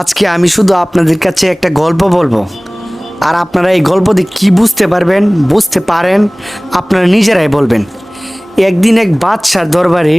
আজকে আমি শুধু আপনাদের কাছে একটা গল্প বলব। আর আপনারা এই গল্প দিয়ে কী বুঝতে পারবেন, বুঝতে পারেন, আপনারা নিজেরাই বলবেন। একদিন এক বাদশার দরবারে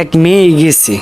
এক মেয়ে গেছে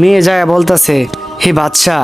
মেয়ে যায় বলতাছে, হে বাদশা,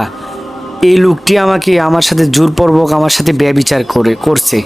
এই লোকটি আমাকে আমার সাথে জোরপূর্বক আমার সাথে ব্যবিচার করে, করছে।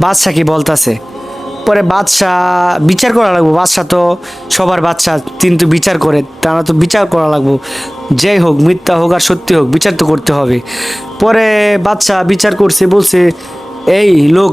বাদশাকে বলতাছে পরে বাদশাহ বিচার করা লাগবো। বাদশাহ তো সবার বাচ্চা কিন্তু বিচার করে, তারা তো বিচার করা লাগবো। যাই হোক, মিথ্যা হোক আর সত্যি হোক, বিচার তো করতে হবে। পরে বাদশাহ বিচার করছে, বলছে, এই লোক,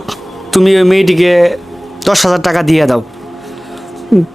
তুমি ওই মেয়েটিকে দশ হাজার টাকা দিয়ে দাও।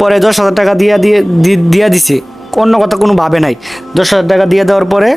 পরে দশ হাজার টাকা দিয়ে দিয়ে দিয়ে দিছে। অন্য কথা কোনো ভাবে নাই। দশ হাজার টাকা দিয়ে দেওয়ার পরে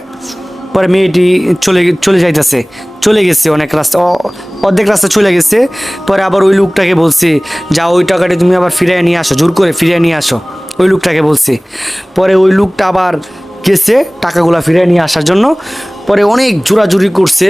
পরে মেয়েটি চলে চলে যাইতেছে। চলে গেছে অনেক রাস্তা অর্ধেক রাস্তা চলে গেছে। পরে আবার ওই লোকটাকে বলছে যা ওই টাকাটা তুমি আবার ফিরিয়ে নিয়ে আসো, জোর করে ফিরিয়ে নিয়ে আসো। ওই লোকটাকে বলছে। পরে ওই লোকটা আবার গেছে টাকাগুলো ফিরিয়ে নিয়ে আসার জন্য। পরে অনেক জোরাজুরি করছে,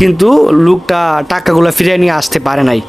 কিন্তু লোকটা টাকাগুলো ফিরিয়ে নিয়ে আসতে পারে নাই।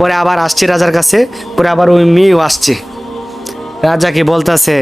পরে আবার আসছে রাজার কাছে, পরে আবার ওই মেয়েও আসছে। রাজাকে বলতাছে,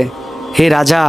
হে রাজা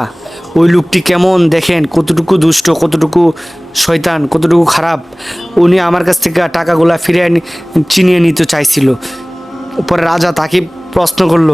ওই লোকটি কেমন দেখেন? কতটুকু দুষ্ট, কতটুকু শয়তান, কতটুকু খারাপ? উনি আমার কাছ থেকে টাকাগুলা ফিরে চিনিয়ে নিতে চাইছিল। পরে রাজা তাকে প্রশ্ন করল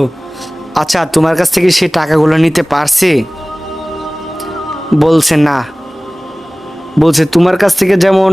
আচ্ছা তোমার কাছ থেকে সে টাকাগুলো নিতে পারছে? বলছে, না। বলছে, তোমার কাছ থেকে যেমন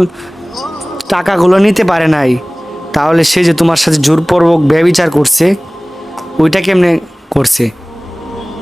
টাকাগুলো নিতে পারে নাই, তাহলে সে যে তোমার সাথে জোরপূর্বক ব্যবিচার করছে, ওইটা কেমনে করছে?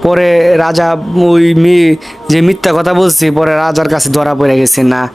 পরে রাজা ওই মেয়ে যে মিথ্যা কথা বলছে, পরে রাজার কাছে ধরা পড়ে গেছে, না,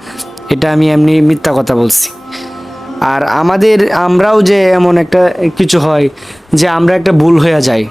এটা আমি এমনি মিথ্যা কথা বলছি। আর আমাদের, আমরাও যে এমন একটা কিছু হয় যে আমরা একটা ভুল হয়ে যাই।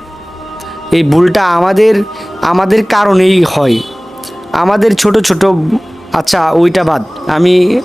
এই ভুলটা আমাদের আমাদের কারণেই হয়। আমাদের ছোট ছোট আচ্ছা ওইটা বাদ। আমি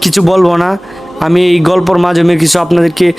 কিছু বলব না। আমি এই গল্পর মাধ্যমে কিছু আপনাদেরকে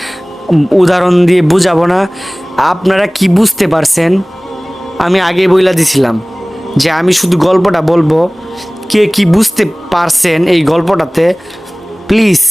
উদাহরণ দিয়ে বুঝাবো না। আপনারা কি বুঝতে পারছেন? আমি আগে বইলা দিছিলাম যে আমি শুধু গল্পটা বলব, কে কি বুঝতে পারছেন এই গল্পটাতে? প্লিজ।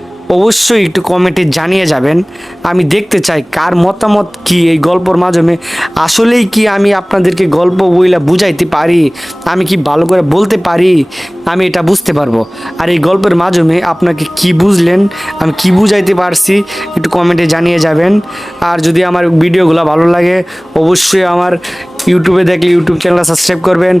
অবশ্যই একটু কমেন্টে জানিয়ে যাবেন। আমি দেখতে চাই কার মতামত, কি এই গল্পর মাধ্যমে। আসলেই কি আমি আপনাদেরকে গল্প বইলা বুঝাইতে পারি? আমি কি ভালো করে বলতে পারি? আমি এটা বুঝতে পারব। আর এই গল্পের মাধ্যমে আপনাকে কি বুঝলেন, আমি কি বুঝাইতে পারছি, একটু কমেন্টে জানিয়ে যাবেন। আর যদি আমার ভিডিওগুলো ভালো লাগে, অবশ্যই আমার ইউটিউবে দেখলে ইউটিউব চ্যানেলটা সাবস্ক্রাইব করবেন।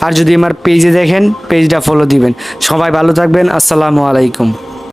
আর যদি আমার পেজে দেখেন, পেজটা ফলো দিবেন। সবাই ভালো থাকবেন। আসসালামু আলাইকুম।